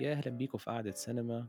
يا أهلا بيكم في قعدة سينما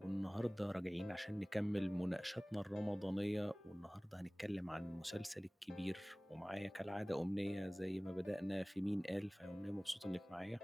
والنهاردة راجعين عشان نكمل مناقشاتنا الرمضانية والنهاردة هنتكلم عن المسلسل الكبير ومعايا كالعادة أمنية زي ما بدأنا في مين قال فيا أمنية مبسوطة إنك معايا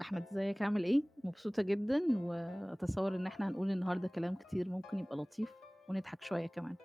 أحمد إزيك عامل إيه؟ مبسوطة جدًا، وأتصوّر إن إحنا هنقول النهارده كلام كتير ممكن يبقى لطيف ونضحك شوية كمان.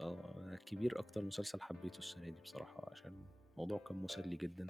آه كبير أكتر مسلسل حبيته السنة دي بصراحة عشان الموضوع كان مسلي جدا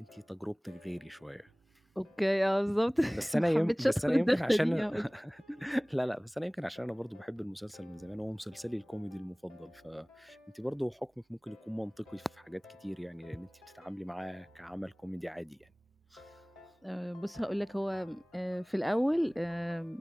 انتي تجربتك غيري شوية. okay، آه بالضبط. بس أنا يم... حبيتش بس أنا يمكن عشان آه. لا لا بس أنا يمكن عشان أنا برضو بحب المسلسل من زمان هو مسلسلي الكوميدي المفضل. فأنت برضو حكمك ممكن يكون منطقي في حاجات كتير يعني لأن أنت بتتعاملي معاه كعمل كوميدي عادي يعني. آآ بُص هاقول لك هو آآ في الأول آمم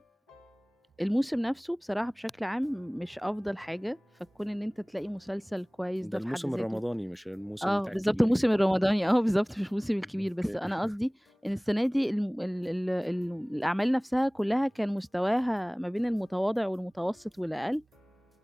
الموسم نفسه بصراحة بشكل عام مش أفضل حاجة، فكون إن أنت تلاقي مسلسل كويس ده ده الموسم الرمضاني مش الموسم آه بالضبط الكبير الموسم الرمضاني آه بالضبط مش الموسم الكبير، بس أنا قصدي إن السنة دي الم ال ال ال الأعمال نفسها كلّها كان مستواها ما بين المتواضع والمتوسط والأقل،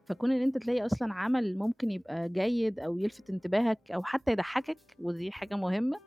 فكون إن أنت تلاقي أصلًا عمل ممكن يبقى جيد أو يلفت انتباهك أو حتى يضحّكك ودي حاجة مهمة،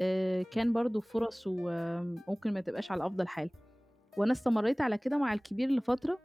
آآ كان برضه فرصه ممكن ما تبقاش على أفضل حال، وأنا استمريت على كده مع الكبير لفترة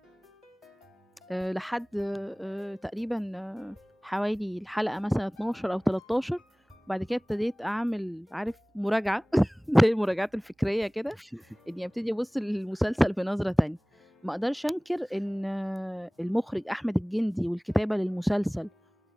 آآ لحد آآ تقريبًا حوالي الحلقة مثلًا 12 أو 13 وبعد كده ابتديت أعمل عارف مراجعة زي المراجعات الفكرية كده، إني أبتدي أبُص للمسلسل بنظرة تانية. ما أقدرش أنكر إن المُخرج أحمد الجندي والكتابة للمسلسل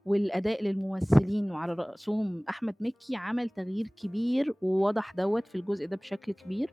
والأداء للممثلين وعلى رأسهم أحمد مكي عمل تغيير كبير ووضح دوّة في الجزء ده بشكل كبير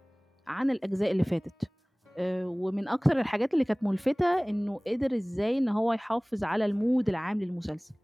عن الأجزاء اللي فاتت. آآ ومن أكتر الحاجات اللي كانت ملفتة إنه قدر إزاي إن هو يحافظ على الmood العام للمسلسل،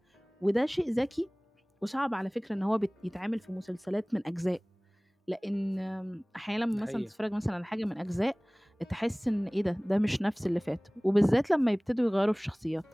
وده شيء ذكي وصعب على فكرة إن هو بت يتعمل في مسلسلات من أجزاء، لإن أحيانًا مثلًا. تتفرج مثلًا على حاجة من أجزاء تحس إن إيه ده، ده مش نفس اللي فات، وبالذات لمّا يبتدوا يغيّروا في الشخصيات.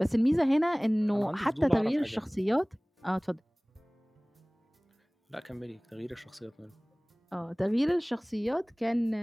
بس الميزة هنا أنا إنه عندي حتى فضول أعرف تغيير الشخصيات آه اتفضل. لأ كمّلي، تغيير الشخصيات ماله؟ آه، تغيير الشخصيات كان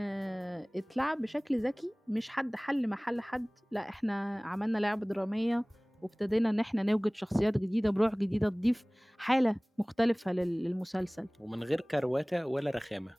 اتلعب بشكل ذكي، مش حد حَل محل حد، لأ إحنا عملنا لعبة درامية وابتدينا إن إحنا نوجد شخصيات جديدة بروح جديدة تضيف حالة مختلفة لل للمسلسل. ومن غير كروتة ولا رخامة،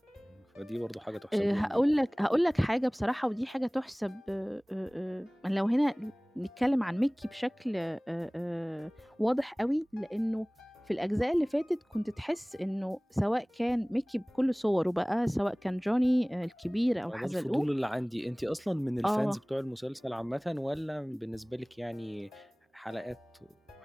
فدي برضه حاجة تُحسب لهم جدًا. هاقول لك هاقول لك حاجة بصراحة ودي حاجة تُحسب آآ آآ لو هنا نتكلم عن مكي بشكل آآ آآ واضح أوي، لإنه في الأجزاء اللي فاتت كنت تحس إنه سواء كان مكي بكل صوره بقى، سواء كان جوني الكبير أو حزلقوم الفضول اللي عندي، أنتِ أصلًا من الfans آه. بتوع المسلسل عامةً والّا بالنسبة لِك يعني حلقات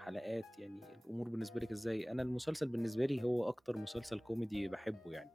حلقات يعني الأمور بالنسبة لِك إزاي؟ أنا المسلسل بالنسبة لي هو أكتر مسلسل كوميدي باحبه يعني،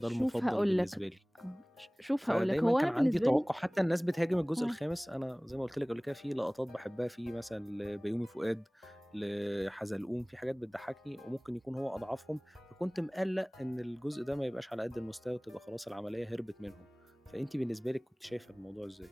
ده المفضل بالنسبة لي. آه، شوف هاقول لك، هو كان أنا عندي توقُّع حتى الناس بتهاجم الجزء آه. الخامس، أنا زي ما قُلت لِك قبل كده في لقطات باحبها فيه مثلًا لبيومي فؤاد، لحزلقوم، في حاجات بتضحّكني وممكن يكون هو أضعفهم، فكنت مقلّق إن الجزء ده ما يبقاش على قد المستوى وتبقى خلاص العملية هربت منهم، فأنتِ بالنسبة لِك كنتِ شايفة الموضوع إزاي؟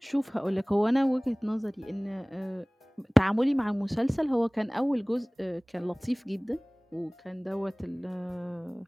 شوف هاقول لك، هو أنا وجهة نظري إن آآ تعاملي مع المسلسل هو كان أول جزء كان لطيف جدًا، وكان دوّة ال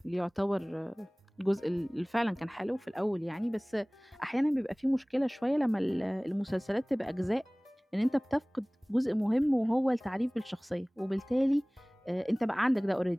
اللي يعتبر الجزء ال اللي فعلًا كان حلو في الأول يعني، بس أحيانًا بيبقى في مشكلة شوية لمّا ال المسلسلات تبقى أجزاء، إن أنت بتفقد جزء مهم وهو التعريف بالشخصية، وبالتالي آآ أنت بقى عندك ده already.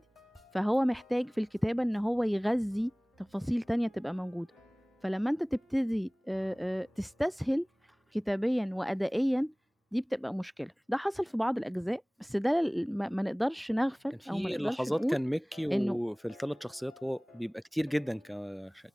فهو محتاج في الكتابة إن هو يغذّي تفاصيل تانية تبقى موجودة، فلمّا أنت تبتدي آآ آآ تستسهل كتابيًا وأدائيًا دي بتبقى مشكلة، ده حصل في بعض الأجزاء، بس ده ما ما نقدرش كان نغفل أو ما في نقدرش لحظات كان مكي إنه وفي ال3 شخصيات هو بيبقى كتير جدًا ك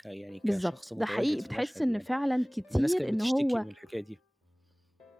يعني كشخص ده متواجد حقيقي. بتحس إن يعني، فعلًا كتير بتشتكي هو من الحكاية دي.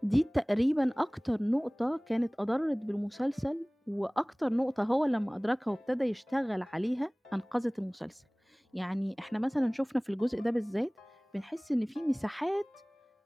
دي تقريبًا أكتر نقطة كانت أضرِّت بالمسلسل، وأكتر نقطة هو لمّا أدركها وابتدى يشتغل عليها أنقذت المسلسل، يعني إحنا مثلًا شُفنا في الجزء ده بالذات بنحس إن في مساحات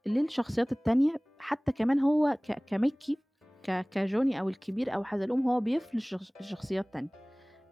للشخصيات التانية، حتى كمان هو ك كمكي ك كجوني أو الكبير أو حزلقوم هو بيفرش شخص شخصيات تانية،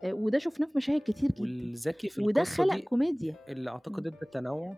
آآ وده شُفناه في مشاهد كتير جدًا، والذكي في وده القصة خلق دي كوميديا. اللي أعتقد إمم. ادّى تنوُّع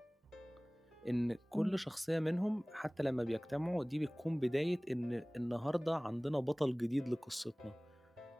إن إمم. كل شخصية منهم حتى لمّا بيجتمعوا دي بتكون بداية إن النهارده عندنا بطل جديد لقصتنا،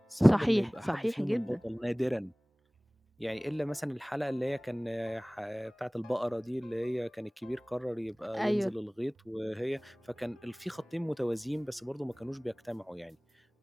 صحيح، صحيح جدًا. البطل نادرًا، يعني إلا مثلًا الحلقة اللي هي كان ح بتاعة البقرة دي اللي هي كان الكبير قرر يبقى أيوه. ينزل الغيط وهي فكان في خطين متوازيين بس برضه ما كانوش بيجتمعوا يعني،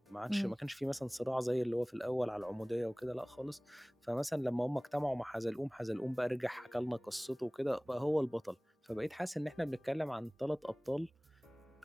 ما عادش إمم. ما كانش في مثلًا صراع زي اللي هو في الأول على العمودية وكده لأ خالص، فمثلًا لمّا هُم اجتمعوا مع حزلقوم، حزلقوم بقى رجع حكى لنا قصته وكده، بقى هو البطل، فبقيت حاسس إن إحنا بنتكلم عن 3 أبطال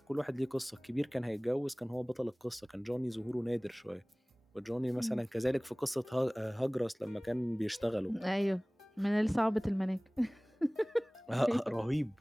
كل واحد ليه قصة، الكبير كان هيتجوز كان هو بطل القصة، كان جوني ظهوره نادر شوية، وجوني. مثلًا كذلك في قصة ه هاجرس لمّا كان بيشتغلوا. أيوه، منال صعبة المناك. آه، أيوه. رهيب،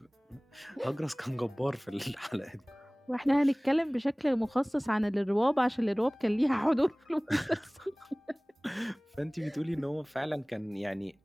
هاجرس كان جبار في الحلقة دي. وإحنا هنتكلم بشكل مخصص عن الرواب عشان الرواب كان ليها حضور في المسلسل. فأنتِ بتقولي إن هو فعلًا كان يعني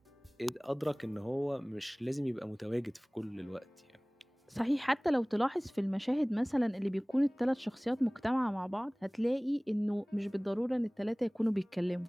أدرك إن هو مش لازم يبقى متواجد في كل الوقت يعني. صحيح، حتى لو تلاحظ في المشاهد مثلًا اللي بيكون ال3 شخصيات مجتمعة مع بعض، هتلاقي إنه مش بالضرورة إن ال3 يكونوا بيتكلموا.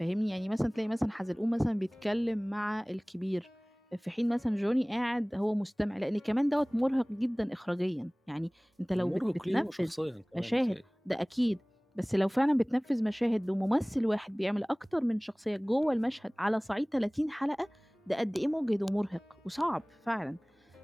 فاهمني؟ يعني مثلًا تلاقي مثلًا حزلقوم مثلًا بيتكلم مع الكبير، في حين مثلًا جوني قاعد هو مستمع، لإن كمان دوّة مرهق جدًا إخراجيًا، يعني أنت لو بتنفذ مشاهد. ده أكيد، بس لو فعلًا بتنفذ مشاهد بممثل واحد بيعمل أكتر من شخصية جوّه المشهد على صعيد 30 حلقة، ده قد إيه مُجهِد ومرهق وصعب فعلًا.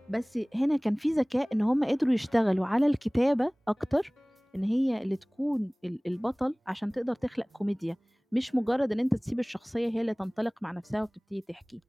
بس هنا كان في ذكاء إن هُم قدروا يشتغلوا على الكتابة أكتر، إن هي اللي تكون ال البطل عشان تقدر تخلق كوميديا، مش مجرد إن أنت تسيب الشخصية هي اللي تنطلق مع نفسها وتبتدي تحكي.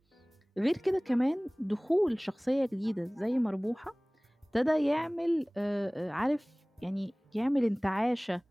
غير كده كمان دخول شخصية جديدة زي مربوحة، ابتدى يعمل آآ، آآ، عارف يعني يعمل انتعاشة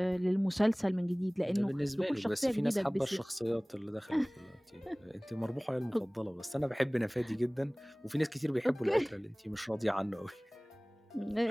آآ، للمسلسل من جديد، ده لإنه بالنسبة دخول لِك، بس في ناس بس الشخصيات اللي دخلت دلوقتي، أنتِ مربوحة هي okay المفضلة، بس أنا باحب نفادي جدًا، وفي ناس كتير بيحبوا okay. العترة اللي أنتِ مش راضية عنه أوي.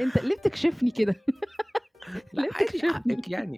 أنت ليه بتكشفني كده؟ ليه بتكشفني؟ يعني.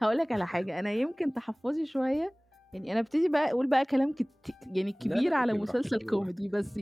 هاقول لك على حاجة، أنا يمكن تحفُّظي شوية، يعني أنا ابتدي بقى أقول بقى كلام كت يعني كبير على مسلسل. كوميدي، بس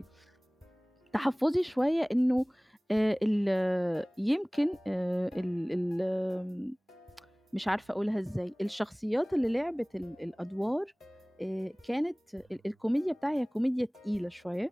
تحفُّظي شوية إنه آآ، ال يمكن آآ، ال ال مش عارفة أقولها إزاي، الشخصيات اللي لعبت ال الأدوار آآ، كانت ال الكوميديا بتاعها هي كوميديا تقيلة شوية،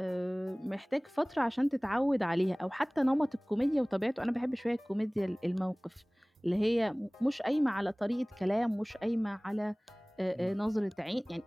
آآ، محتاج فترة عشان تتعوّد عليها، أو حتى نمط الكوميديا وطبيعته، أنا باحب شوية الكوميديا ال الموقف، اللي هي مش قايمة على طريقة كلام، مش قايمة على إمم. نظرة عين، يعني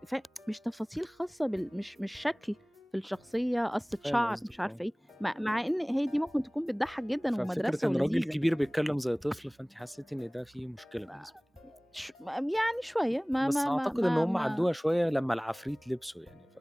مش تفاصيل خاصة بال مش مش شكل في الشخصية، قصة فاهم شعر، مش عارفة آه. إيه، مع مع إن هي دي ممكن تكون بتضحّك جدًا ومدرسة إن راجل. كبير بيتكلم زي طفل، فأنتِ حسيتِ إن ده فيه بالنسبة لِك. ش يعني شوية، ما بس ما إن ما هُم ما عدّوها شوية لمّا العفريت لبسه يعني، ف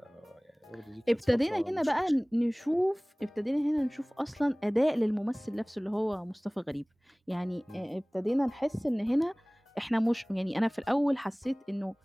يعني ابتدينا هنا مش بقى مش نشوف ابتدينا هنا نشوف أصلًا أداء للممثل نفسه اللي هو مصطفى غريب، يعني. آآ، ابتدينا نحس إن هنا إحنا مش يعني أنا في الأول حسيت إنه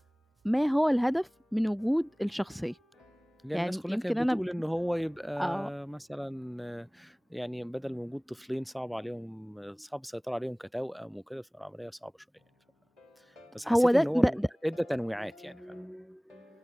ما هو الهدف من وجود الشخصية؟ هي الناس يعني كلها يمكن كانت أنا بتقول إن هو آه. يبقى مثلًا يعني بدل من وجود طفلين صعب عليهم صعب السيطرة عليهم كتوأم وكده، فالعملية صعبة شوية يعني، ف بس هو حسيت ده إن هو ده ده ادّى تنويعات يعني فعلًا.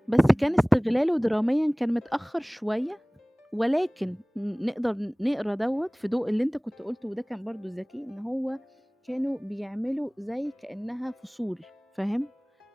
بس كان استغلاله دراميًا كان متأخّر شوية، ولكن ن نقدر نقرأ دوّة في ضوء اللي أنت كنت قُلته وده كان برضه ذكي، إن هو كانوا بيعملوا زي كأنها فصول، فاهم؟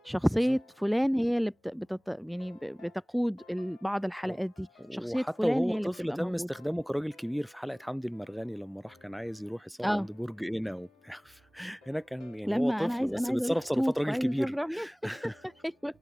شخصية. فلان هي اللي بت بتت يعني بتقود بعض الحلقات دي، شخصية وحتى فلان وهو هي اللي طفل تم موجودة. استخدامه كراجل كبير في حلقة حمدي المرغني لمّا راح كان عايز يروح يتصوّر آه. عند برج إينا وبتاع، هنا كان يعني هو طفل عايز بس بيتصرّف تصرّفات راجل كبير. أروح أيوه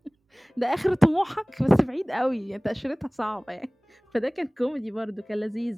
ده آخر طموحك بس بعيد أوي، يعني تأشيرتها صعبة يعني، فده كان كوميدي برضه كان لذيذ.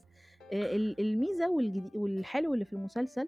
ال الميزة والحلو اللي في المسلسل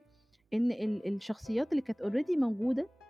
إن ال الشخصيات اللي كانت موجودة آآ،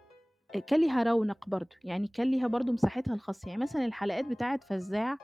كان ليها رونق برضه، يعني كان ليها برضه مساحتها الخاصة، يعني مثلًا الحلقات بتاعة فزاع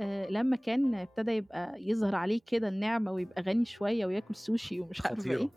آآ، لمّا كان ابتدى يبقى يظهر عليه كده النعمة ويبقى غني شوية وياكل سوشي ومش عارفة.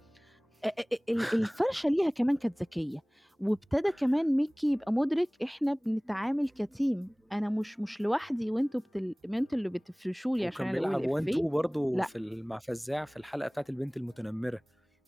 أ أ ال الفرشة ليها كمان كانت ذكية، وابتدى كمان ميكي يبقى مُدرك إحنا بنتعامل كteam أنا مش مش لوحدي وأنتم بتل أنتم اللي بتفرشوا لي عشان وكان بيلعب one الإفيه، two برضه لأ. في مع فزاع في الحلقة بتاعة البنت المتنمرة،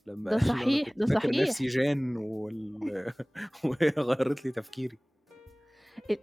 لمّا ده صحيح، ده صحيح. نفسي جان وال وهي غيّرت لي تفكيري.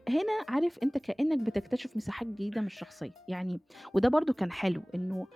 هنا عارف أنت كأنك بتكتشف مساحات جديدة من الشخصية، يعني وده برضه كان حلو إنه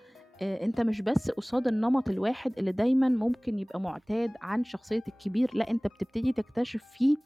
آآ، أنت مش بس قصاد النمط الواحد اللي دايمًا ممكن يبقى مُعتاد عن شخصية الكبير، لأ أنت بتبتدي تكتشف فيه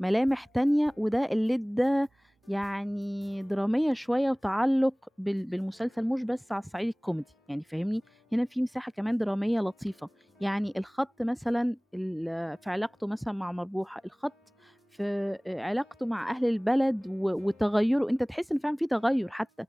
ملامح تانية، وده اللي ادّى يعني درامية شوية وتعلُّق بال بالمسلسل مش بس على الصعيد الكوميدي، يعني فاهمني؟ هنا في مساحة كمان درامية لطيفة، يعني الخَط مثلًا ال في علاقته مثلًا مع مربوحة، الخَط في علاقته مع أهل البلد و وتغيُّره، أنت تحس إن فعلًا في تغيُّر حتى،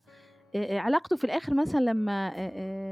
علاقته في الآخر مثلًا لمّا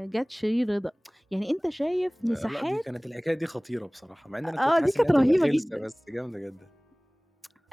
جات شيرين رضا، يعني أنت شايف آآ لأ، دي مساحات كانت الحكاية دي خطيرة بصراحة، مع أنا آه، كنت دي حاسس إن هي كانت غلسة جدًا. بس جامدة جدًا.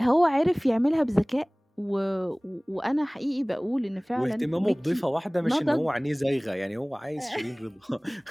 هو عرف يعملها بذكاء و و وأنا حقيقي باقول إن فعلًا واهتمامه ميكي بضيفة واحدة مش نضج هو عينيه زايغة، يعني هو عايز شيرين رضا.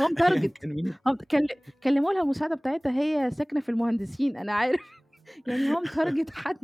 هو أيًا متارجت كان مين؟ هو كل كلموا لها المساعدة بتاعتها هي ساكنة في المهندسين أنا عارف. يعني هو متارجت حد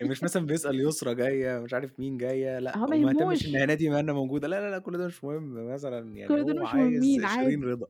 يعني مش مثلًا بيسأل يسرا جاية، مش عارف مين جاية، لأ هو ما إن يهموش. هنادي مهنا موجودة، لا، لا، لأ، كل ده مش مهم مثلًا، يعني كل هو مش عايز مهمين شيرين عادي. رضا.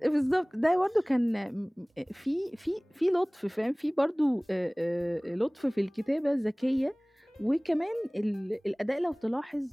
بالضبط، ده برضه كان في في في لطف فاهم، في برضه آآ لطف في الكتابة ذكية، وكمان ال الأداء لو تلاحظ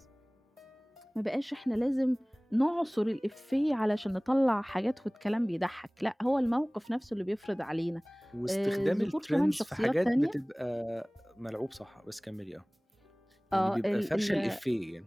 ما بقاش إحنا لازم نعصر الإفيه علشان نطلّع حاجات والكلام بيضحّك، لأ هو الموقف نفسه اللي بيفرض علينا، آآ واستخدام الtrends في حاجات تانية بتبقى ملعوب صح، بس كمّلي آه. يعني آه بيبقى ال الإفيه يعني.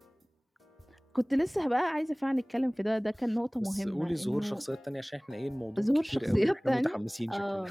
كنت لسه بقى عايزة فعلًا نتكلم في ده، ده كان نقطة بس مهمة قولي ظهور إنه شخصيات تانية عشان إحنا إيه الموضوع ظهور شخصيات تانية متحمسين شكلنا. آه،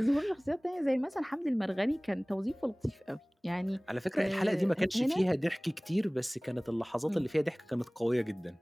ظهور شخصيات تانية زي مثلًا حمدي المرغني كان توظيفه لطيف أوي، يعني على فكرة الحلقة دي ما كانش فيها ضحك كتير، بس كانت اللحظات. اللي فيها ضحك كانت قوية جدًا.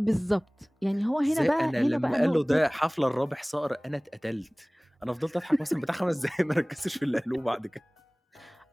بالضبط، يعني هو هنا بقى أنا هنا لمّا بقى قال له ده حفلة لرابح صقر أنا اتقتلت، أنا فضلت أضحك مثلًا بتاع 5 دقايق ما ركزتش في اللي قالوه بعد كده.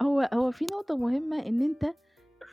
هو هو في نقطة مهمة إن أنت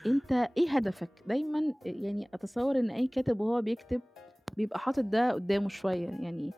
أنت إيه هدفك؟ دايمًا يعني أتصوّر إن أي كاتب وهو بيكتب بيبقى حاطط ده قدّامه شوية، يعني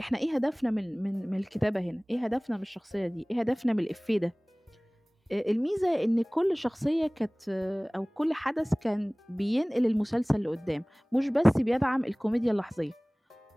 إحنا إيه هدفنا من من من الكتابة هنا؟ إيه هدفنا من الشخصية دي؟ إيه هدفنا من الإفيه ده؟ آآ الميزة إن كل شخصية كانت أو كل حدث كان بينقل المسلسل لقدّام، مش بس بيدعم الكوميديا اللحظية،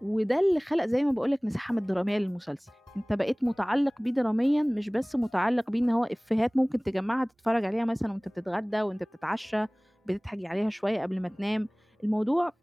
وده اللي خلق زي ما باقول لك مساحة من الدرامية للمسلسل، أنت بقيت متعلق بيه دراميًا مش بس متعلق بيه إن هو إفيهات ممكن تجمّعها تتفرج عليها مثلًا وأنت بتتغدى، وأنت بتتعشى، بتضحك عليها شوية قبل ما تنام، الموضوع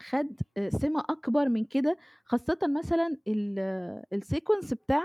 خَد آآ سِمة أكبر من كده، خاصةً مثلًا ال الsequence بتاع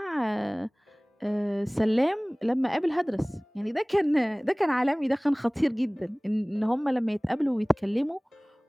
آآ سلّام لمّا قابل هدرس، يعني ده كان ده كان عالمي، ده كان خطير جدًا، إن إن هُم لمّا يتقابلوا ويتكلموا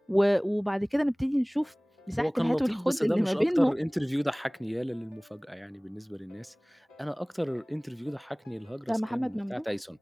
و وبعد كده نبتدي نشوف مساحة هو كان الهات لطيف بس والخُد ده اللي ما مش أكتر بينهم. interview ضحكني يا للمفاجأة يعني بالنسبة للناس، أنا أكتر interview ضحكني بتاع لهجرس كان محمد بتاع ممدوح؟ تايسون،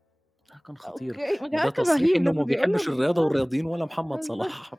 ده كان خطير، أوكي، ما وده كان تصريح رهيب إنه ما لمّا بيقول له بيحبش الرياضة والرياضيين ولا محمد بالضبط. صلاح،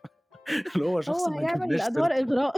اللي هو هو شخص ما هيعمل سيرته. إغراء.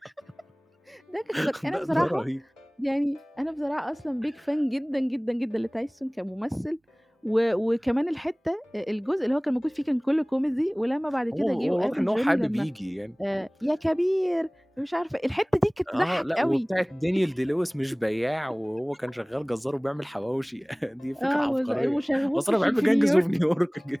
ده كان بصراحة رهيب. يعني أنا بصراحة أصلًا big fan جدًا، جدًا، جدًا لتايسون كممثل، و وكمان الحتة أ الجزء اللي هو كان موجود فيه كان كلّه كوميدي، ولمّا بعد كده جه هو واضح إن هو حابب ييجي يعني. آآ يا كبير مش عارفة الحتة دي كانت آه، تضحّك لأ أوي. وبتاعة دانيال دي لويس مش بياع وهو كان شغال جزار وبيعمل حواوشي، دي آه، وشغّوف أصل أنا في باحب في Gangs of New York.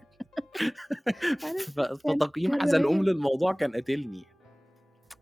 عارف فتقييم حزلقوم رهيب. للموضوع كان قاتلني.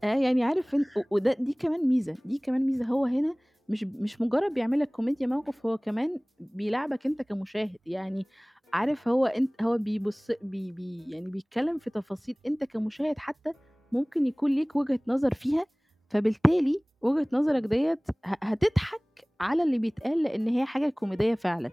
آه، يعني عارف أنت و وده دي كمان ميزة، دي كمان ميزة، هو هنا مش مش مجرد بيعمل لك كوميديا موقف، هو كمان بيلاعبك أنت كمشاهد، يعني عارف هو أنت هو بيبُص بي بي يعني بيتكلم في تفاصيل أنت كمشاهد حتى ممكن يكون ليك وجهة نظر فيها، فبالتالي وجهة نظرك ديّة ه هتضحك على اللي بيتقال لإن هي حاجة كوميدية فعلًا،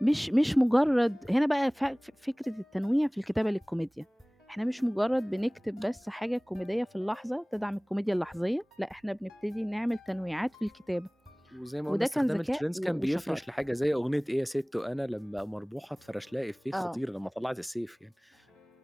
مش مش مجرد هنا بقى فكرة التنويع في الكتابة للكوميديا، إحنا مش مجرد بنكتب بس حاجة كوميدية في اللحظة تدعم الكوميديا اللحظية، لأ إحنا بنبتدي نعمل تنويعات في الكتابة، وزي ما قُلنا وده كان استخدام و كان. بيفرش لحاجة زي أغنية إيه يا سِتّو أنا لمّا مربوحة أتفرش لها إفيه آه. خطير لمّا طلّعت السيف يعني.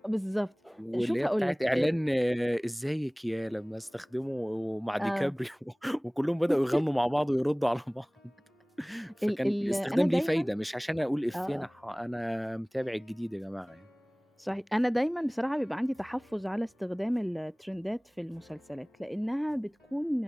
بالضبط، واللي هي لك آآ إعلان إزيك يا لمّا استخدموا مع آه. ديكابريو وكلّهم بدأوا يغنوا مع بعض ويردوا على بعض، فكان الاستخدام ليه فايدة مش عشان أقول إفيه أنا آه. ح أنا متابع الجديد يا جماعة يعني. صحيح، أنا دايمًا بصراحة بيبقى عندي تحفُّظ على استخدام الترندات في المسلسلات، لإنها بتكون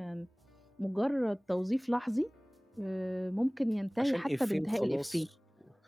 مجرد توظيف لحظي آآ ممكن ينتهي حتى بانتهاء. وخلاص.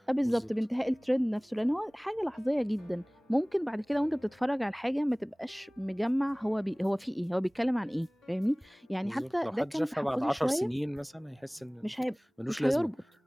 آه بالضبط. بانتهاء الtrend نفسه، لإن هو حاجة لحظية جدًا، ممكن بعد كده وأنت بتتفرج على الحاجة ما تبقاش مجمّع هو بي هو في إيه، هو بيتكلم عن إيه، فاهمني؟ يعني بالضبط، حتى لو ده حد كان شافها بعد تحفُّظي 10 شوية سنين مثلًا هيحس إن مش هيب ما لوش مش لازمة. هيربط،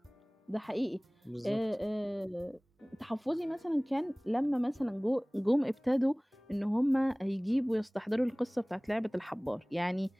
ده حقيقي. آآ تحفُّظي مثلًا كان لمّا مثلًا جو جُم ابتدوا إن هُم يجيبوا يستحضروا القصة بتاعة لعبة الحبّار، يعني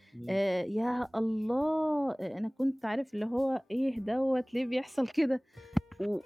يا الله! أ أنا كنت عارف اللي هو إيه دوّة، ليه بيحصل كده؟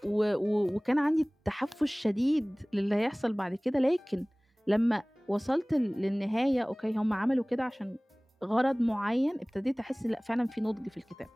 وكان عندي تحفُّز شديد للي هيحصل بعد كده، لكن لمّا وصلت ل للنهاية okay، هُم عملوا كده عشان غرض معيّن، ابتديت أحس لأ فعلًا في نضج في الكتابة،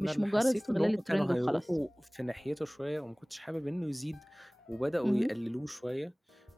مش اللي مجرد استغلال هُم كانوا وخلاص. هيروحوا في ناحيته شوية وما كنتش حابب إنه يزيد وبدأوا اهم. يقللوه شوية،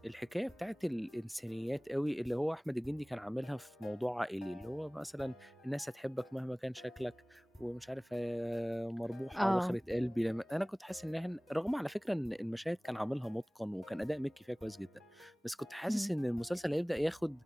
الحكاية بتاعة الإنسانيات أوي اللي هو أحمد الجندي كان عاملها في موضوع عائلي، اللي هو مثلًا الناس هتحبك مهما كان شكلك ومش عارف آآ مربوحة آه. دخلت قلبي لما أنا كنت حاسس إن إحنا رغم على فكرة إن المشاهد كان عاملها مُتقَن وكان أداء مكي فيها كويس جدًا، بس كنت حاسس. إن المسلسل هيبدأ ياخد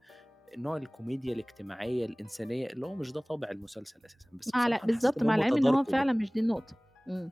نوع الكوميديا الاجتماعية الإنسانية اللي هو مش ده طابع المسلسل أساسًا، بس مع بالضبط، إن مع العلم إن هو. فعلًا مش دي النقطة. إمم.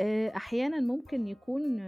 آآ أحيانًا ممكن يكون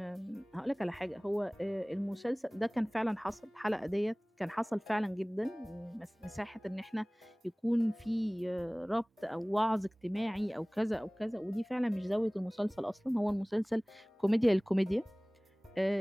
هاقول لك على حاجة، هو آآ المسلسل ده كان فعلًا حصل، الحلقة ديّة كان حصل فعلًا جدًا، مس مساحة إن إحنا يكون في ربط أو وعظ اجتماعي أو كذا، أو كذا، ودي فعلًا مش زاوية المسلسل أصلًا، هو المسلسل كوميديا للكوميديا.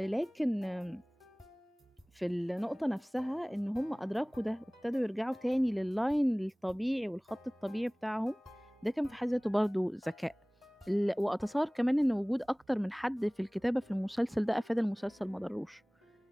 لكن في النقطة نفسها إن هم أدركوا ده وابتدوا يرجعوا تاني للline الطبيعي والخط الطبيعي بتاعهم، ده كان في حد ذاته برضه ذكاء. وأتصوّر كمان إن وجود أكتر من حد في الكتابة في المسلسل ده أفاد المسلسل ما ضرّوش.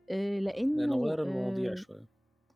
آآ لإنه لإنه غيّر المواضيع آآ شوية.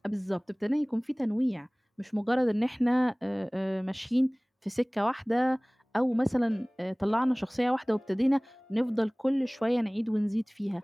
بالضبط، ابتدى يكون في تنويع، مش مجرد إن إحنا آآ ماشيين في سكة واحدة أو مثلًا طلّعنا شخصية واحدة وابتدينا نفضل كل شوية نعيد ونزيد فيها.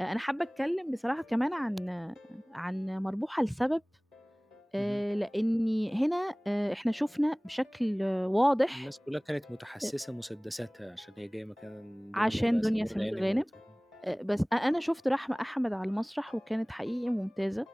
أ أنا حابة أتكلم بصراحة كمان عن عن مربوحة لسبب،. آآ لإني هنا آآ إحنا شُفنا بشكل واضح الناس كلها كانت أ متحسسة مسدساتها عشان هي جاية مكان عشان دنيا سمير غانم بس أ أنا شُفت رحمة أحمد على المسرح وكانت حقيقي ممتازة.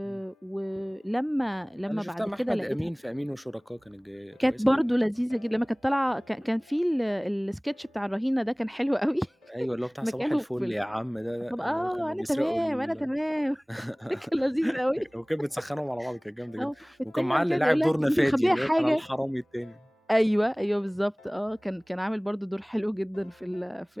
إمم. آآ ولمّا أنا لمّا شُفتها بعد مع كده أحمد لقيتها أمين في أمين وشركاه كانت جاية كانت كويسة. برضه لذيذة جدًا، لمّا كانت طالعة ك كان في ال الsketch بتاع الرهينة ده كان حلو أوي، أيوه، اللي هو بتاع صباح في الفل ال يا عم ده، طب اللي هو آه، كانوا أنا بيسرقوا تمام، أنا ال تمام. كان لذيذ أوي. وكانت بتسخّنهم على بعض كانت جامدة جدًا، آه، وكان معاه اللي كده بيقول لاعب لها: دور "أنتِ مش نفادي مخبية اللي هو كان حاجة؟" الحرامي التاني. أيوه، أيوه بالضبط آه، كان كان عامل برضه دور حلو جدًا في ال في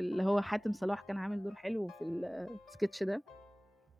اللي هو حاتم صلاح كان عامل دور حلو في ال الsketch ده.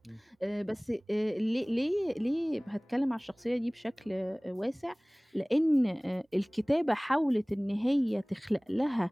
إمم. آآ بس آآ ليه ليه ليه هاتكلم على الشخصية دي بشكل واسع؟ لإن آآ الكتابة حاولت إن هي تخلق لها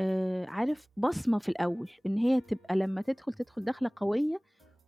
آآ عارف بصمة في الأول، إن هي تبقى لمّا تدخل، تدخل دخلة قوية،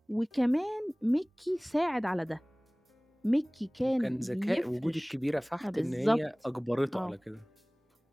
وكمان مكي ساعد على ده. مكي كان وكان ذكاء وجود بيفرش الكبيرة آه فحت إن هي بالضبط، أجبرته آه. على كده.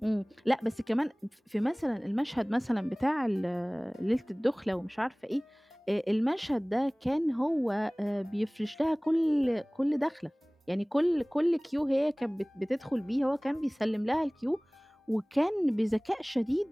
إمم، لأ بس كمان ف في مثلًا المشهد مثلًا بتاع ال ليلة الدخلة ومش عارفة إيه، المشهد ده كان هو آآ بيفرش لها كل كل دخلة، يعني كل كل cue هي كانت بت بتدخل بيه هو كان بيسلم لها الcue وكان بذكاء شديد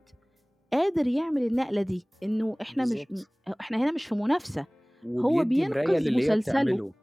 قادر يعمل النقلة دي، إنه إحنا مش م بالضبط. إحنا هنا مش في منافسة، هو بينقذ مسلسله.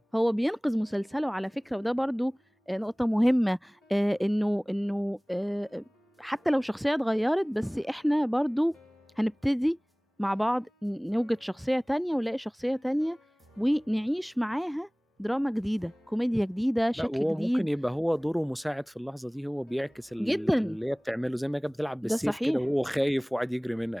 هو بينقذ مسلسله على فكرة وده نقطة مهمة، آآ إنه إنه آآ حتى لو شخصية اتغيّرت بس إحنا برضه هنبتدي مع بعض نوجد شخصية تانية ونلاقي شخصية تانية ونعيش معاها دراما جديدة، كوميديا جديدة، لأ، شكل ممكن جديد. يبقى هو دوره مساعد في اللحظة دي، هو بيعكس جدًا. اللي هي بتعمله، زي ما كانت بتلعب بالسيف كده. وهو خايف وقاعد يجري منها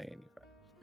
يعني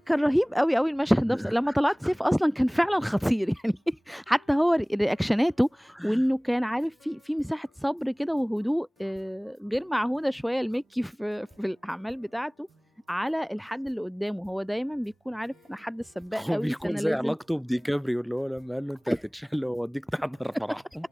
كان رهيب أوي، أوي المشهد ده لمّا طلعت سيف أصلًا كان فعلًا خطير يعني حتى هو ر ريأكشناته وإنه كان عارف في في مساحة صبر كده وهدوء آآ غير معهودة شوية لمكي في في الأعمال بتاعته على الحد اللي قدّامه، هو دايمًا بيكون عارف أنا حد السباق هو أوي بيكون زي لازم علاقته بديكابريو اللي هو لمّا قال له: "أنت هتتشل وأوديك تحضر فرحهم."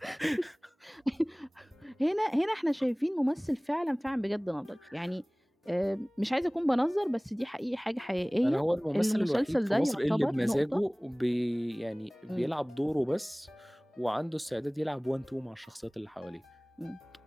هنا هنا إحنا شايفين ممثل فعلًا، فعلًا بجد نضج، يعني آآ مش عايزة أكون بانظّر بس دي حقيقي حاجة أنا حقيقية، هو الممثل الوحيد المسلسل في ده مصر اللي يعتبر نقطة بمزاجه بي يعني. بيلعب دوره بس، وعنده استعداد يلعب one two مع الشخصيات اللي حواليه.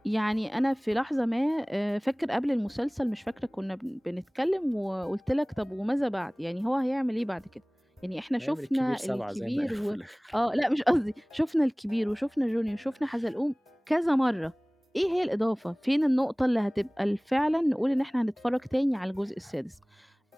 يعني أنا في لحظة ما آآ فاكر قبل المسلسل مش فاكرة كنا بن بنتكلم وقُلت لك طب وماذا بعد؟ يعني هو هيعمل إيه بعد كده؟ يعني إحنا هيعمل الكبير شُفنا 7 زي ما الكبير و. آه، لأ مش قصدي، شُفنا الكبير وشُفنا جونيور وشُفنا حزلقوم كذا مرّة، إيه هي الإضافة؟ فين النقطة اللي هتبقى ال فعلًا نقول إن إحنا هنتفرّج تاني على الجزء السادس؟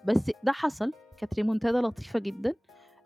بس ده حصل، كانت ريمونتادا لطيفة جدًا،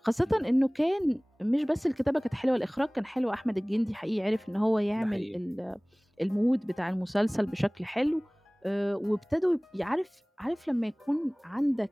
خاصةً إنه كان مش بس الكتابة كانت حلوة، الإخراج كان حلو، أحمد الجندي حقيقي عرف إن هو ده يعمل حقيقي. ال الmood بتاع المسلسل بشكل حلو، آآ وابتدوا ي عارف عارف لمّا يكون عندك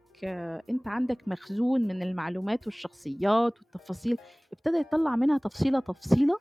أنت عندك مخزون من المعلومات والشخصيات والتفاصيل، ابتدى يطلّع منها تفصيلة، تفصيلة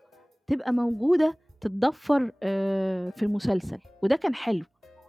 تبقى موجودة تتضفّر آآ في المسلسل، وده كان حلو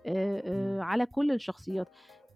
آآ إمم. آآ على كل الشخصيات.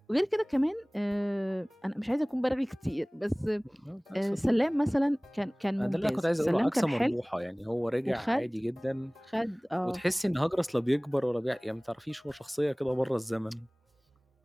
وغير كده كمان آآ أنا مش عايزة أكون بارغي كتير، بس آه،. سلّام مثلًا كان كان ده اللي كنت عايز سلّام عكس مربوحة، يعني هو رجع وخَد عادي جدًا، خَد آه. وتحسّي إن هجرس لا بيكبر ولا بيع يعني ما تعرفيش هو شخصية كده برّه الزمن.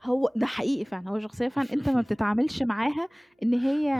هو ده حقيقي فعلًا، هو شخصية فعلًا أنت ما بتتعاملش معاها إن هي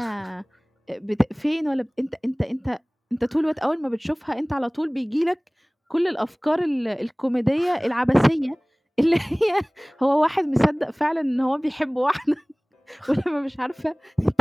بت فين والّا ب أنت أنت أنت أنت طول الوقت أول ما بتشوفها أنت على طول بييجي لك كل الأفكار ال الكوميدية العبثية اللي هي هو واحد مصدّق فعلًا إن هو بيحب واحدة ولمّا مش عارفة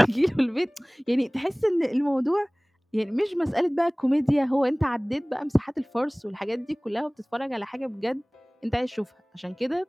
تيجي له البيت. يعني تحس إن الموضوع يعني مش مسألة بقى كوميديا، هو أنت عدّيت بقى مساحات الفرص والحاجات دي كلّها وبتتفرّج على حاجة بجد أنت عايز تشوفها، عشان كده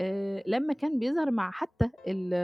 آآ لمّا كان بيظهر مع حتى ال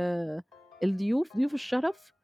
الضيوف، ضيوف الشرف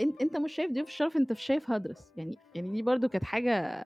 أنت أنت مش شايف ضيوف الشرف، أنت شايف هدرس، يعني يعني دي برضه كانت حاجة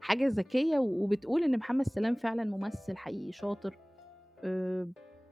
حاجة ذكية وبتقول إن محمد سلام فعلًا ممثل حقيقي شاطر.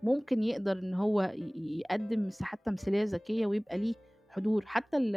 ممكن يقدر إن هو يقدّم مساحات تمثيلية ذكية ويبقى ليه حضور، حتى ال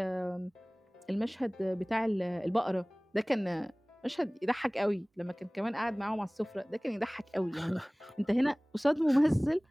المشهد بتاع ال البقرة ده كان مشهد يضحّك أوي، لمّا كان كمان قاعد معاهم على السفرة، ده كان يضحّك أوي، يعني. أنت هنا قصاد ممثل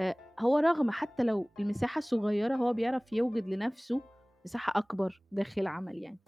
آآ هو رغم حتى لو المساحة صغيّرة هو بيعرف يوجد لنفسه مساحة أكبر داخل العمل يعني.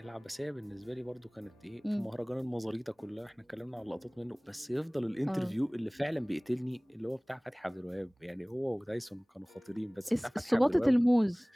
العبثية بالنسبة لي برضه كانت إيه، في إمم. مهرجان المزاريطة كلّها إحنا اتكلّمنا عن لقطات منّه، بس يفضل آه. الinterview اللي فعلًا بيقتلني اللي هو بتاع فتحي عبد الوهاب، يعني هو وتايسون كانوا خطيرين، بس فتحي عبد الوهاب الموز،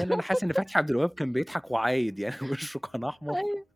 إن أنا حاسس إن الموز. فتحي عبد الوهاب كان بيضحك وعايد، يعني وشه كان أحمر أيوه.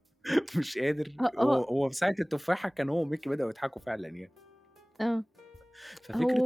مش قادر آه، هو آه. هو في ساعة التفاحة كان هو وميكي بدأوا يضحكوا فعلًا يعني. آه.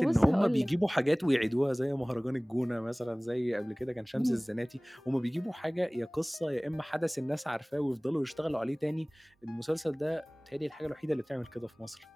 إن بُص هُم بيجيبوا حاجات ويعيدوها زي مهرجان الجونة مثلًا، زي قبل كده كان شمس إمم. الزناتي، هُم بيجيبوا حاجة يا قصة يا إما حدث الناس عارفاه ويفضلوا يشتغلوا عليه تاني، المسلسل ده بيتهيأ لي الحاجة الوحيدة اللي بتعمل كده في مصر.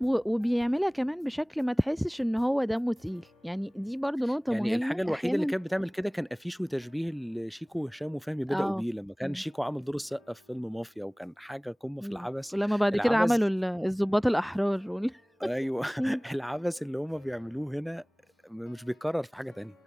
و وبيعملها كمان بشكل ما تحسّش إن هو دمّه تقيل، يعني دي برضه نقطة يعني مهمة الحاجة الوحيدة اللي أحيانًا كانت بتعمل كده كان أفيش وتشبيه لشيكو وهشام وفهمي بدأوا آه. بيه، لمّا كان إمم. شيكو عامل دور السقا في فيلم مافيا وكان حاجة قمة في إمم. العبث، ولمّا بعد كده عملوا العبث ال الضباط الأحرار وال أيوه إمم. العبث اللي هُم بيعملوه هنا مش بيتكرر في حاجة تانية.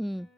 إمم.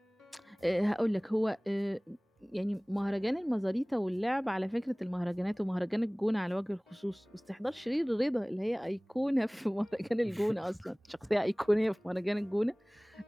آآ هاقول لك هو آآ يعني مهرجان المزاريطة واللعب على فكرة المهرجانات ومهرجان الجونة على وجه الخصوص، واستحضار شيرين رضا اللي هي أيقونة في مهرجان الجونة أصلًا، شخصية أيقونية في مهرجان الجونة،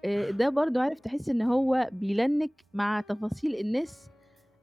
آآ ده برضه عارف تحس إن هو بيلنِّك مع تفاصيل الناس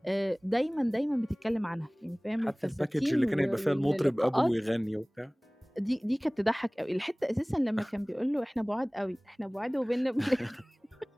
آآ دايمًا، دايمًا بتتكلم عنها، يعني فاهم؟ حتى الفساتين اللي كان هيبقى فيها المطرب واللقاءات ويغني وبتاع. دي دي كانت تضحّك أوي، الحتّة أساسًا لمّا كان بيقول له إحنا بُعاد أوي، إحنا بُعاد وبيننا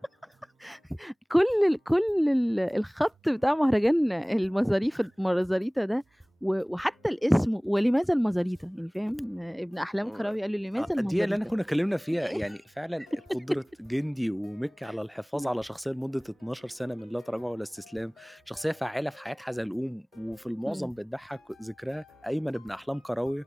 كل كل ال الخط بتاع مهرجان المزاريف المزاريطة ده وحتى الاسم ولماذا المزاريطة، يعني فاهم، ابن أحلام آه، كراوي قال له: آه، "لماذا دي اللي المزاريطة؟" كنا اتكلمنا فيها، يعني فعلًا قدرة جندي ومكي على الحفاظ. على شخصية لمدة 12 سنة من لا تراجع ولا استسلام، شخصية فعّالة في حياة حزلقوم وفي. المعظم بتضحّك، ذكرها أيمن ابن أحلام كراوية،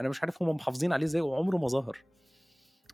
أنا مش عارف هُم محافظين عليه إزاي وعمره ما ظهر.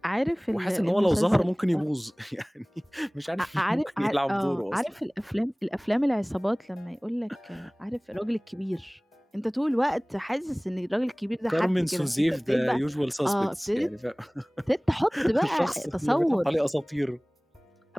عارف وحاسس إن هو لو ظهر ممكن. يبوظ يعني مش عارف ممكن يلعب آه، دوره أصلًا. عارف الأفلام الأفلام العصابات لمّا يقول لك عارف الراجل الكبير، أنت طول الوقت حاسس إن الراجل الكبير ده حد كارمن سوزيف بقى usual آه، ابتديت يعني ابتديت تحط بقى تصوُّر. عليه أساطير.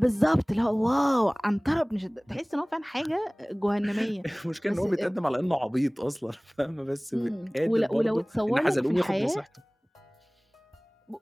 بالضبط، اللي هو واو! عنترة شد تحس إن هو فعلًا حاجة جهنمية، المشكلة إن بس هو بيتقدم على إنه عبيط أصلًا فاهمة، بس ول قادر ولو برضه إن اتصوّر لك في الحياة نصيحته.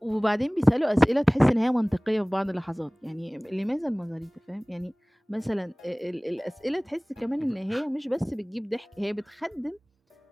وبعدين بيسألوا أسئلة تحس إن هي منطقية في بعض اللحظات، يعني لماذا المزاريطة فاهم، يعني مثلًا ال الأسئلة تحس كمان إن هي مش بس بتجيب ضحك، هي بتخدِّم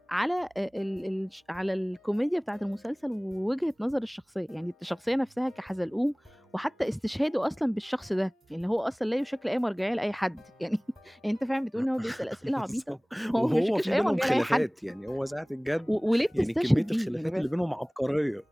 على آآ ال الش على الكوميديا بتاعة المسلسل ووجهة نظر الشخصية، يعني الشخصية نفسها كحزلقوم وحتى استشهاده أصلًا بالشخص ده، اللي هو أصلًا لا يشكل أي مرجعية لأي حد، يعني يعني أنت فعلًا بتقول إن هو بيسأل أسئلة عبيطة، هو ما في أي مرجعية لأي حد. يعني هو ساعة الجد و وليه يعني كمية؟ يعني الخلافات فاهم؟ اللي بينهم عبقرية.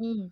إمم.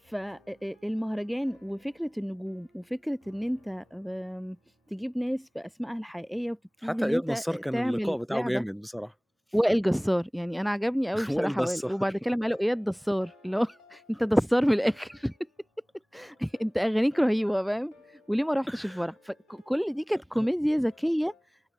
ف أ أ المهرجان وفكرة النجوم وفكرة إن أنت آمم تجيب ناس بأسمائها الحقيقية وتبتدي حتى إن إياد أنت نصار كان اللقاء تعمل بتاعه لعبة جامد بصراحة. وائل جسار، يعني أنا عجبني أوي وائل بصراحة وائل، جسار. وبعد كده لمّا قالوا إياد دسار، اللي هو أنت دسار من الآخر أنت أغانيك رهيبة فاهم، وليه ما رُحتش الفرح؟ فك كل دي كانت كوميديا ذكية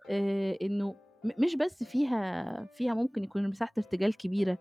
آآ إنه م مش بس فيها فيها ممكن يكون مساحة ارتجال كبيرة،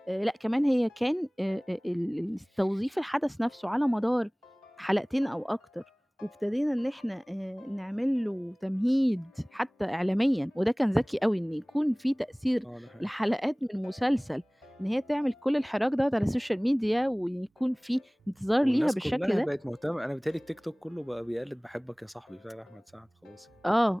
آآ لأ كمان هي كان ال ال توظيف الحدث نفسه على مدار حلقتين أو أكتر، وابتدينا إن إحنا آآ نعمل له تمهيد حتى إعلاميًا، وده كان ذكي أوي إن يكون في آه، حقيقي. لحلقات من مسلسل إن هي تعمل كل الحراك دوّة على ال social media ويكون في انتظار ليها بالشكل كلها ده. بقت مهتمة، أنا بيتهيأ لي التيك توك كله بقى بيقلد باحبك يا صاحبي بتاع أحمد سعد خلاص. آه،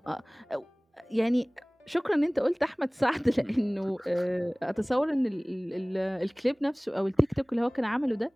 آه، أو يعني شكرًا إن أنت قُلت أحمد سعد لإنه آآ أتصوّر إن ال ال ال الclip نفسه أو التيك توك اللي هو كان عمله ده،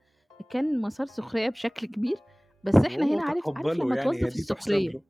كان مسار سخرية بشكل كبير، بس وهو هنا عارف عارف لمّا يعني، توظّف له.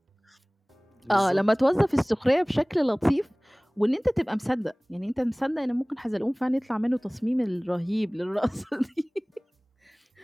آه، لمّا. توظّف السخرية بشكل لطيف، وإن أنت تبقى مصدّق، يعني أنت مصدّق إن ممكن حزلقوم فعلًا يطلع منه تصميم الرهيب للرقصة دي.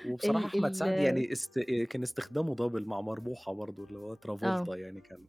وبصراحة ال أحمد سعد يعني است كان استخدامه double مع مربوحة برضه، اللي هو آه. ترافولتا يعني كان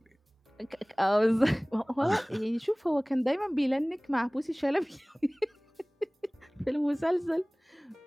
آه هو يعني شوف هو كان دايمًا بيلنِّك مع بوسي شلبي في المسلسل،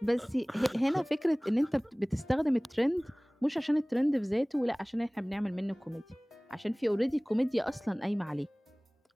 بس هنا فكرة أنت بت بتستخدم ال trend مش عشان ال trend في ذاته، لأ عشان إحنا بنعمل منه كوميديا، عشان في already كوميديا أصلًا قايمة عليه،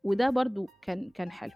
وده برضه كان كان حلو.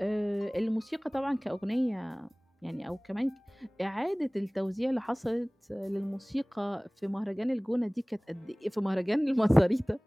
آآ الموسيقى طبعًا كأغنية يعني أو كمان إعادة التوزيع اللي حصلت للموسيقى في مهرجان الجونة دي كانت قد إيه في مهرجان المزاريطة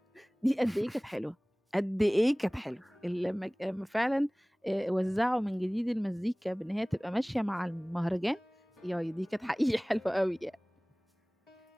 دي قد إيه كانت حلوة، قد إيه كانت حلوة. ال لمّا فعلًا آآ وزّعوا من جديد المزيكا بإن هي تبقى ماشية مع المهرجان، ياي دي كانت حقيقي حلوة أوي يعني.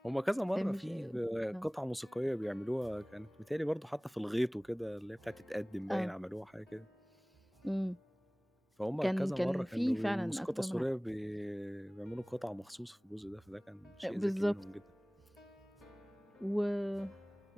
هم كذا مش في آه. قطع موسيقية بيعملوها كانت متهيأ لي برضه حتى في الغيط وكده، اللي هي بتاعة اتقدم باين آه. عملوها حاجة كده. فهُم كان كذا مرّة كان في كانوا فعلًا الموسيقى من بي بيعملوا قطع مخصوص في الجزء ده، فده كان شيء. منهم جدًا. و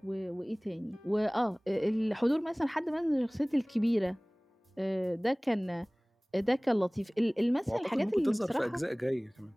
و وإيه تاني؟ وآه أ الحضور مثلًا حد مثلًا شخصية الكبيرة، آآ ده كان ده كان لطيف. ال ال مثلًا وأعتقد الحاجات اللي تظهر في بصراحة أجزاء جاية كمان.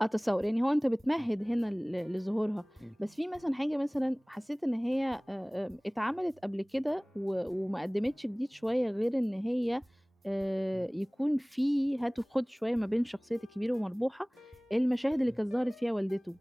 أتصوّر، يعني هو أنت بتمهِّد هنا لظهورها،. بس في مثلًا حاجة مثلًا حسّيت إن هي آآ اتعملت قبل كده وما قدّمتش جديد شوية غير إن هي آآ يكون في هات وخُد شوية ما بين شخصية الكبير ومربوحة، المشاهد اللي. كانت ظهرت فيها والدته،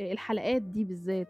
آآ الحلقات دي بالذات،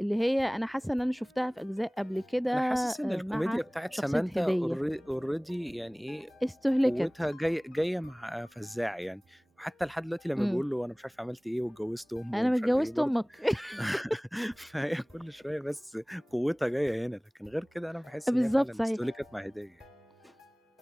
اللي هي أنا حاسة إن أنا شُفتها في أجزاء قبل كده أنا حاسس إن آآ مع الكوميديا بتاعة شخصية سامانثا هدية. alre already يعني إيه، استُهلكت. قوتها جاية جاية مع فزّاع يعني، وحتى لحد دلوقتي لمّا إمم. بيقول له أنا مش عارف عملت إيه واتجوّزت أمه أنا ومش عارف إيه اتجوّزت برضه أمك. فهي كل شوية بس قوتها جاية هنا، لكن غير كده أنا باحس إن هي بالضبط فعلًا صحيح. استُهلكت مع هدية.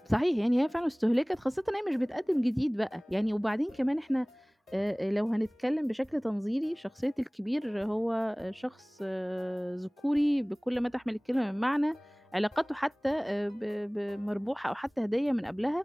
صحيح، يعني هي فعلًا استُهلكت خاصةً إن هي مش بتقدّم جديد بقى، يعني وبعدين كمان إحنا آآ لو هنتكلّم بشكل تنظيري، شخصية الكبير هو شخص ذكوري بكل ما تحمل الكلمة من معنى، علاقاته حتى بمربوحة أو حتى هدية من قبلها،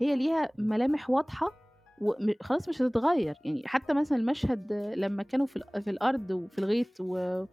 هي ليها. ملامح واضحة وم خلاص مش هتتغيّر، يعني حتى مثلًا المشهد لمّا كانوا في في الأرض وفي الغيط و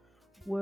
و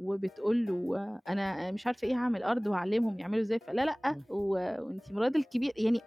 وبتقول له أنا مش عارفة إيه هاعمل أرض وهاعلّمهم يعملوا إزاي، فلا إمم. و وأنتِ مرات الكبير يعني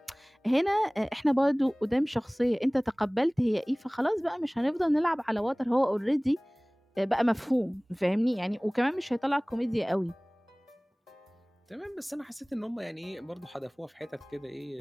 هنا أ إحنا برضه قُدام شخصية أنت تقبّلت هي إيه، فخلاص بقى مش هنفضل نلعب على وتر هو آآ بقى مفهوم، فاهمني؟ يعني وكمان مش هيطلّع كوميديا أوي. تمام، بس أنا حسّيت إن هم يعني إيه، برضه حدفوها في حِتَت كده إيه،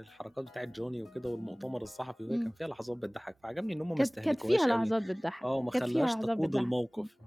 الحركات بتاعة جوني وكده والمؤتمر الصحفي وهي كان. فيها لحظات بتضحّك، فعجبني إن هم ما كانت كانت فيها استهلكوهاش لحظات بتضحّك، فيها خلّوهاش لحظات تقود. الموقف.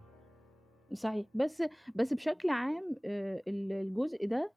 صحيح، بس بس بشكل عام آآ ال الجزء ده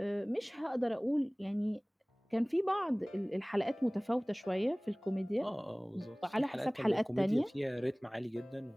آآ مش هاقدر أقول يعني كان في بعض ال الحلقات متفاوتة شوية في الكوميديا آه، آه، بالضبط، في على حلقات حساب كان حلقات الكوميديا تانية. فيها رتم عالي جدًا،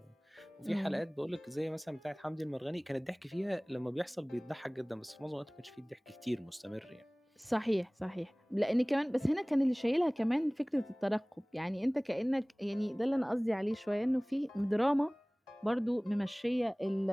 وفي إمم. حلقات باقول لِك زي مثلًا بتاعة حمدي المرغني، كان الضحك فيها لمّا بيحصل بيضحّك جدًا، بس في معظم الوقت ما كانش في ضحك كتير مستمر يعني. صحيح، صحيح، لإن كمان بس هنا كان اللي شايلها كمان فكرة الترقُّب، يعني أنت كإنّك يعني ده اللي أنا قصدي عليه شوية، إنه في دراما برضه ممشّية ال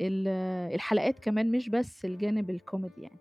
ال الحلقات كمان مش بس الجانب الكوميدي يعني.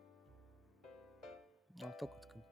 أعتقد كده.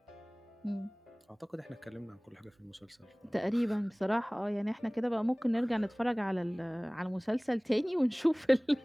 إمم. أعتقد إحنا اتكلّمنا عن كل حاجة في المسلسل تقريبًا بصراحة آه، يعني إحنا كده بقى ممكن نرجع نتفرّج على على المسلسل تاني ونشوف ال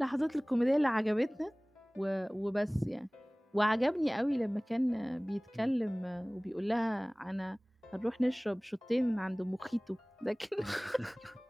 اللحظات الكوميدية اللي عجبتنا وبس يعني. وعجبني أوي لمّا كان. بيتكلّم وبيقول لها أنا هنروح نشرب شوتّين من عند موخيتو، ده كان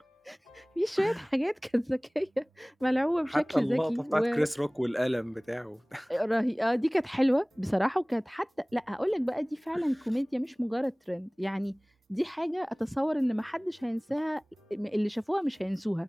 في شوية حاجات كانت ذكية، ملعوبة حتى بشكل اللقطة ذكي بتاعة و كريس روك والقلم بتاعه. آآ رهي آه، دي كانت حلوة بصراحة وكانت حتى لأ، هاقول لك بقى دي فعلًا كوميديا مش مجرّد trend، يعني دي حاجة أتصوّر إن ما حدّش هينساها اللي شافوها مش هينسوها،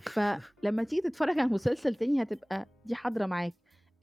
فلمّا تيجي تتفرّج على المسلسل تاني هتبقى دي حاضرة معاك.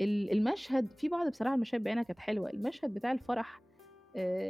ال المشهد في بعض بصراحة المشاهد بعينها كانت حلوة، المشهد بتاع الفرح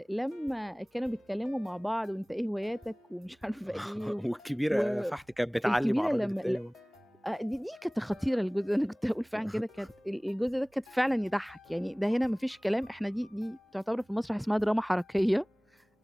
لمّا كانوا بيتكلّموا مع بعض وأنت إيه هواياتك ومش عارفة إيه و والكبيرة و فحت كانت بتعلّي مع لمّا آه، دي دي كانت خطيرة الجزء أنا كنت هاقول فعلًا كده كانت ال الجزء ده كانت فعلًا يضحّك، يعني ده هنا ما فيش كلام، إحنا دي دي تعتبر في المسرح اسمها دراما حركية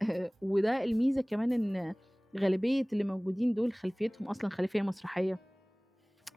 وده الميزة كمان إن غالبية اللي موجودين دول خلفيتهم أصلًا خلفية مسرحية.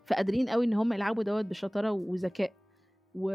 فقادرين أوي إن هم يلعبوا دوّة بشطارة وذكاء. و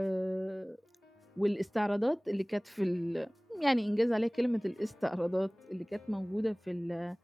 والاستعراضات اللي كانت في ال يعني إنجاز عليها كلمة الاستعراضات اللي كانت موجودة في ال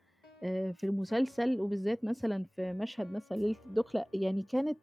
آآ في المسلسل وبالذات مثلًا في مشهد مثلًا ليلة الدُخلة، يعني كانت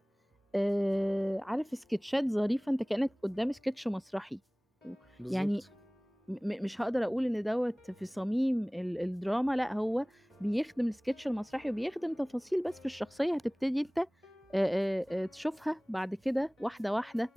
آآ عارف سكتشات ظريفة أنت كأنك قدّام sketch مسرحي، يعني. م مش هاقدر أقول إن دوّة في صميم ال الدراما لأ، هو بيخدم الsketch المسرحي وبيخدم تفاصيل بس في الشخصية هتبتدي آآ آآ تشوفها بعد كده واحدة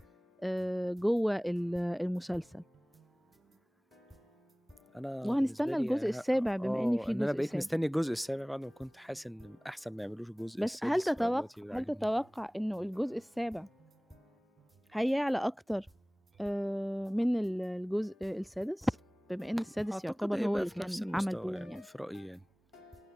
آآ جوّه ال المسلسل. بالنسبة وهنستنى لي الجزء السابع بما آه، في إن أنا جزء بقيت سابع. مستني الجزء السابع بعد ما كنت حاسس إن أحسن ما يعملوش الجزء بس هل السادس، تتوق فدلوقتي هل. تتوقع إنه الجزء السابع هيعلى أكتر آآ من ال الجزء السادس؟ بما إن السادس يعتبر هو هيبقى اللي في نفس كان عمل المستوى يعني يعني. في رأيي يعني.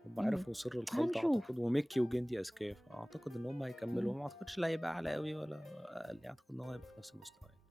هم إمم. عرفوا سر الخلطة هنشوف. أعتقد وميكي وجندي أذكياء، فأعتقد إن هم هيكملوا إمم. وما أعتقدش لا هيبقى أعلى أوي ولا أقل، يعني أعتقد إن هو هيبقى في نفس المستوى يعني.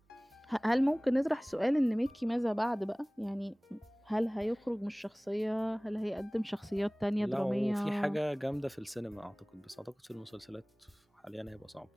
ه هل ممكن نطرح سؤال إن ميكي ماذا بعد بقى؟ يعني هل هيخرج من الشخصية؟ هل هيقدّم شخصيات تانية لو في درامية؟ حاجة جامدة في السينما أعتقد، بس أعتقد في المسلسلات حاليًا هيبقى صعب.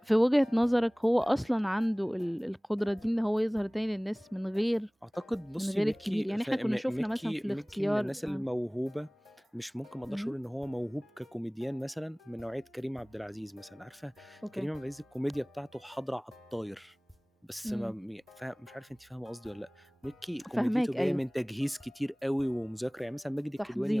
في وجهة نظرك هو أصلًا عنده ال القدرة دي إن هو يظهر تاني للناس من غير أعتقد من بُصّي غير الكبير، يعني إحنا كنا شُفنا مثلًا في من الاختيار الناس. الموهوبة، مش ممكن ما أقدرش اهم. أقول إن هو موهوب ككوميديان مثلًا من نوعية كريم عبد العزيز مثلًا، عارفة okay. كريم عبد العزيز الكوميديا بتاعته حاضرة على الطاير، بس ما إمم. م فا مش عارف أنتِ فاهمة قصدي لأ، ميكي فاهماك كوميديته جاية أيوه. من تجهيز كتير أوي ومذاكرة، يعني مثلًا ماجد الكدواني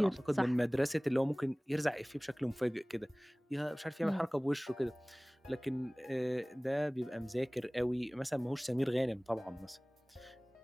أعتقد صح. من مدرسة اللي هو ممكن يرزع إفيه بشكل مفاجئ كده، مش عارف يعمل. حركة بوشه كده، لكن ده بيبقى مذاكر أوي، مثلًا ماهوش سمير غانم طبعًا مثلًا،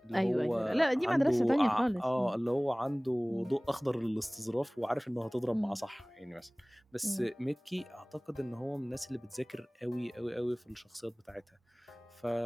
اللي أيوه، هو أيوه. لأ دي مدرسة عنده تانية خالص. إمم. اللي هو عنده. ضوء أخضر للاستظراف وعارف إنه هتضرب إمم. صح يعني مثلًا، بس إمم. ميكي أعتقد إن هو من الناس اللي بتذاكر أوي، أوي، أوي في الشخصيات بتاعتها،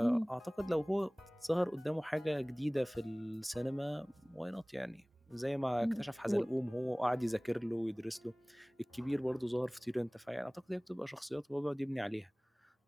إمم. فأعتقد لو هو ظهر قدّامه حاجة جديدة في السينما why not يعني، زي ما. اكتشف حزلقوم هو وقعد يذاكر له ويدرس له، الكبير برضه ظهر في طير أنت، فيعني أعتقد هي بتبقى شخصيات وهو بيقعد يبني عليها،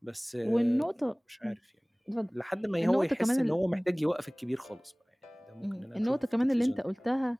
بس والنقطة مش. عارف يعني،. لحد ما هو يحس ال هو. محتاج يوقّف الكبير خالص بقى يعني، ده ممكن في كمان اللي يعني. قُلتها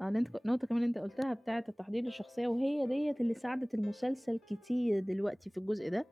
آه، اللي. النقطة كمان اللي أنت قُلتها بتاعة التحضير للشخصية وهي ديّة اللي ساعدت المسلسل كتير دلوقتي في الجزء ده،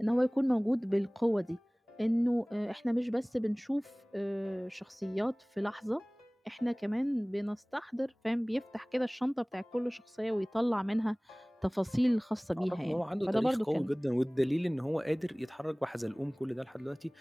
إن هو يكون موجود بالقوة دي، إنه آآ إحنا مش بس بنشوف آآ شخصيات في لحظة، إحنا كمان بنستحضر فاهم، بيفتح كده الشنطة بتاعة كل شخصية ويطلّع منها تفاصيل خاصة بيها إن هو يعني، عنده فده تاريخ برضه قوي كان جدًا، والدليل إن هو قادر يتحرك بحزلقوم كل ده لحد دلوقتي،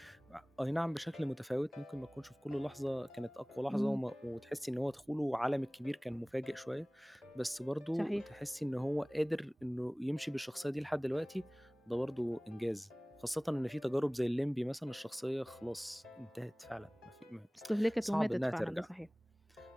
أي نعم بشكل متفاوت ممكن ما تكونش في كل لحظة كانت أقوى لحظة إمم. وم وتحسي إن هو دخوله عالم الكبير كان مفاجئ شوية، بس برضه صحيح. تحسي إن هو قادر إنه يمشي بالشخصية دي لحد دلوقتي، ده برضه إنجاز، خاصةً إن في تجارب زي الليمبي مثلًا الشخصية خلاص انتهت فعلًا، ما في ما استهلكت صعب وماتت إنها فعلًا، ترجع. صحيح.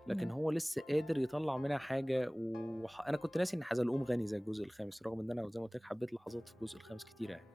لكن إمم. هو لسه قادر يطلّع منها حاجة وح أنا كنت ناسي إن حزلقوم غني زي الجزء الخامس، رغم إن أنا زي ما قُلت لك حبيت لحظات في الجزء الخامس كتيرة يعني،.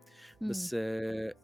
بس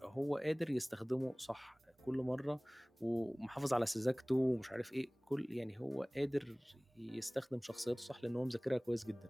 هو قادر يستخدمه صح كل مرة، ومحافظ على سذاجته ومش عارف إيه، كل يعني هو قادر يستخدم شخصياته صح لإن هو مذاكرها كويس جدًا.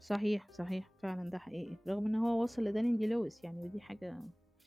صحيح، صحيح، فعلًا ده حقيقي، رغم إن هو وصل لدانيال دي لويس يعني ودي حاجة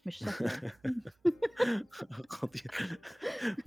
مش سهلة يعني. خطير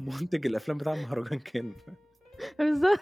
مُنتج الأفلام بتاع مهرجان كان. بالضبط.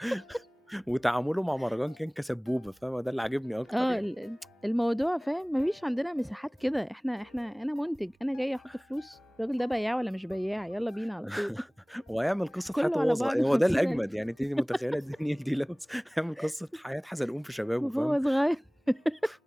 وتعامله مع مهرجان كان كسبوبة، فاهمة، ده اللي عاجبني أكتر آه، يعني. ال الموضوع فاهم، ما فيش عندنا مساحات كده، إحنا إحنا أنا مُنتج، أنا جاي أحط فلوس، الراجل ده بياع والّا مش بياع، يالّا بينا على طول. وهيعمل قصة كله حياته على بعضه هو ده 50.000 الأجمد، يعني أنتِ متخيلة دانيال دي لويس هيعمل قصة حياة حزلقوم في شبابه،؟ وهو صغير.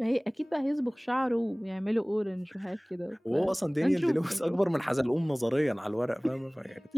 هي أكيد بقى هيصبغ شعره ويعمله orange وحاجات كده، وهو أصلًا دانيال دي لويس. أكبر من حزلقوم نظريًا على الورق، فاهمة، فيعني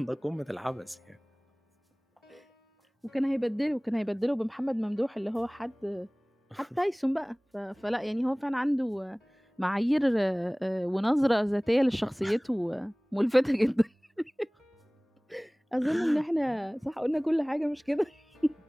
ده قمة العبث يعني. وكان هيبدّله، كان هيبدّله بمحمد ممدوح اللي هو حد حد تايسون بقى، ف فلأ يعني هو فعلًا عنده معايير آآ ونظرة ذاتية لشخصيته مُلفتة جدًا. أظن إن إحنا صح قُلنا كل حاجة مش كده؟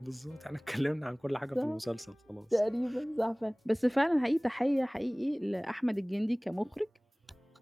بالضبط، إحنا اتكلمنا عن كل حاجة في المسلسل خلاص. تقريبًا صح فعلًا، بس فعلًا حقيقي تحية حقيقي لأحمد الجندي كمُخرج،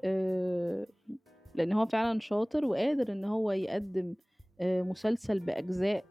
آآ لإن هو فعلًا شاطر وقادر إن هو يقدّم مسلسل بأجزاء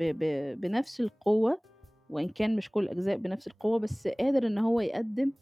ب بنفس القوة، وإن كان مش كل الأجزاء بنفس القوة، بس قادر إن هو يقدّم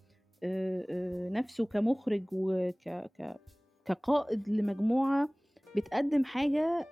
آآ نَفْسه كمُخرج وك ك كقائد لمجموعة بتقدّم حاجة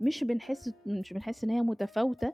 مش بنحس مش بنحس إن هي متفاوتة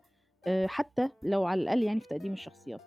حتى لو على الأقل يعني في تقديم الشخصيات.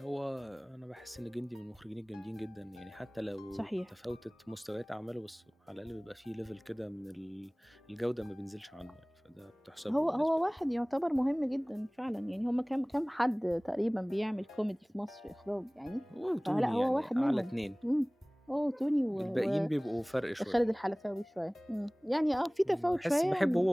هو أنا باحس إن جندي من المخرجين الجامدين جدًا، يعني حتى لو صحيح. تفاوتت مستويات أعماله، بس على الأقل بيبقى في level كده من ال الجودة ما بينزلش عنه يعني، فده تحسب له هو بالنسبة هو لي واحد يعتبر مهم جدًا فعلًا، يعني هم كام كام حد تقريبًا بيعمل كوميدي في مصر إخراج يعني، هو فلأ هو يعني واحد أعلى منهم. اتنين إمم. هو وتوني و الباقيين بيبقوا فرق شوية وخالد الحلفاوي شوية. إمم. يعني آه في تفاوت باحس شوية باحب هو كده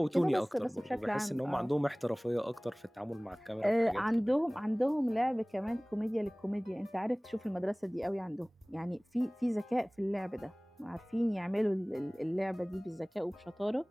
وتوني بس أكتر بس بشكل إن عام هم آه. عندهم احترافية أكتر في التعامل مع الكاميرا آآ حاجات كده. عندهم عندهم لعب كمان كوميديا للكوميديا، أنت عارف تشوف المدرسة دي أوي عندهم، يعني في في ذكاء في اللعب ده، عارفين يعملوا ال ال اللعبة دي بذكاء وبشطارة،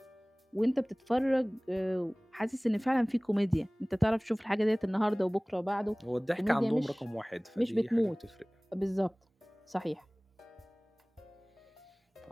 وأنت بتتفرج آآ حاسس إن فعلًا في كوميديا، أنت تعرف تشوف الحاجة ديّة النهارده وبكرة وبعده، هو الضحك عندهم رقم 1 مش بتموت. بالضبط. صحيح.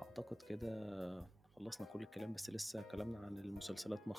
فأعتقد كده خلّصنا كل الكلام، بس لسه كلامنا عن المسلسلات ما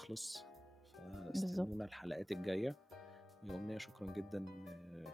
بالضبط. فاستنونا الحلقات الجاية. يا أمنية شكرًا جدًا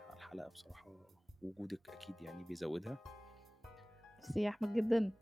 على الحلقة بصراحة، وجودِك أكيد يعني بيزودها. ميرسي يا أحمد جدًا.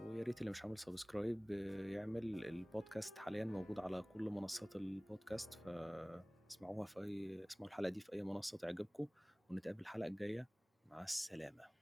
ويا ريت اللي مش عامل subscribe يعمل، البودكاست حاليًا موجود على كل منصات البودكاست، فاسمعوها في أي اسمعوا الحلقة دي في أي منصة تعجبكم، ونتقابل الحلقة الجاية، مع السلامة.